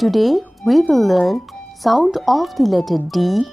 Today we will learn sound of the letter D,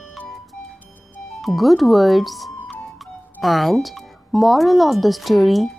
good words and moral of the story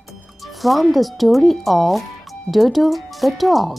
from the story of Doedoe the dog.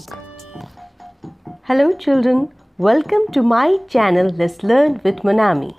Hello children, welcome to my channel Let's Learn with Monami.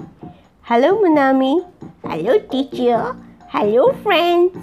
Hello Monami. Hello teacher. Hello friends.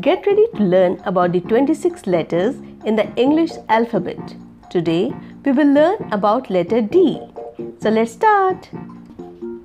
Get ready to learn about the 26 letters in the English alphabet. Today we will learn about letter D. So let's start.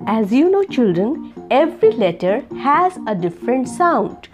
As you know children, every letter has a different sound.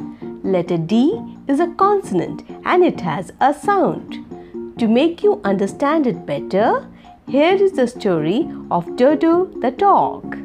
Letter D is a consonant and it has a sound. To make you understand it better, here is the story of Doedoe the dog.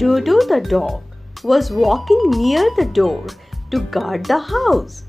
Doedoe the dog was walking near the door to guard the house.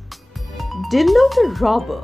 Dillo the robber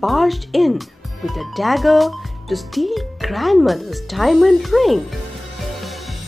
barged in with a dagger to steal grandmother's diamond ring.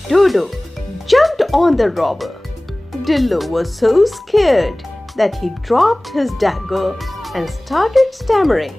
Doedoe jumped on the robber. Dillo was so scared that he dropped his dagger and started stammering.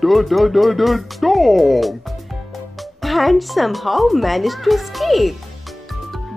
Da da da dog! and somehow managed to escape.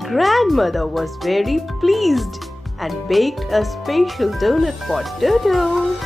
Grandmother was very pleased and baked a special donut for Doedoe.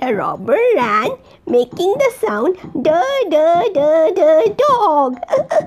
The robber ran, making the sound da da da da dog.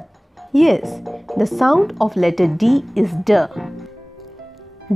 yes, the sound of letter D is D.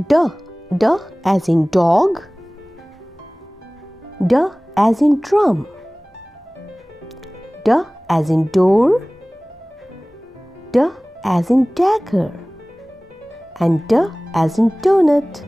D, D as in dog. D as in drum. D as in door. D as in dagger. And D as in donut.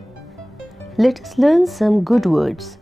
Let us learn some good words.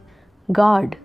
Guard,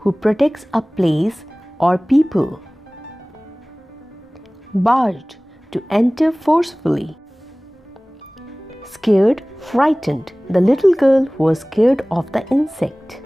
who protects a place or people. Barged, to enter forcefully. Scared, frightened, the little girl was scared of the insect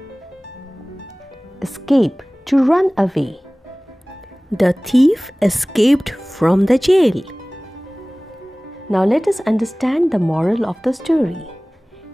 escape to run away. The thief escaped from the jail. Now let us understand the moral of the story.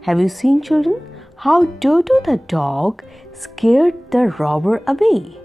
Have you seen children how Doedoe the dog scared the robber away?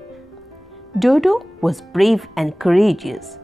Doedoe was brave and courageous.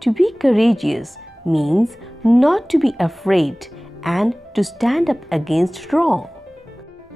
To be courageous means not to be afraid and to stand up against wrong.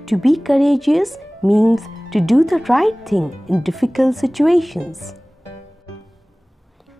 To be courageous means to do the right thing in difficult situations.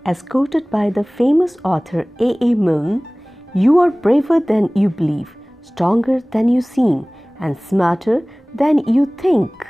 As quoted by the famous author A. A. Milne, you are braver than you believe, stronger than you seem, and smarter than you think.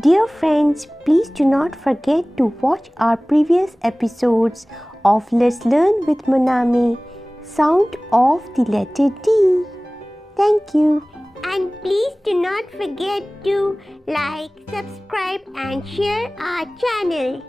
Dear friends, please do not forget to watch our previous episodes of Let's Learn with Monami, Sound of the letter D. Thank you. Please do not forget to like, subscribe and share our channel.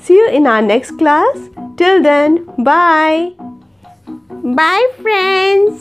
See you in our next class. Till then, bye. Bye friends.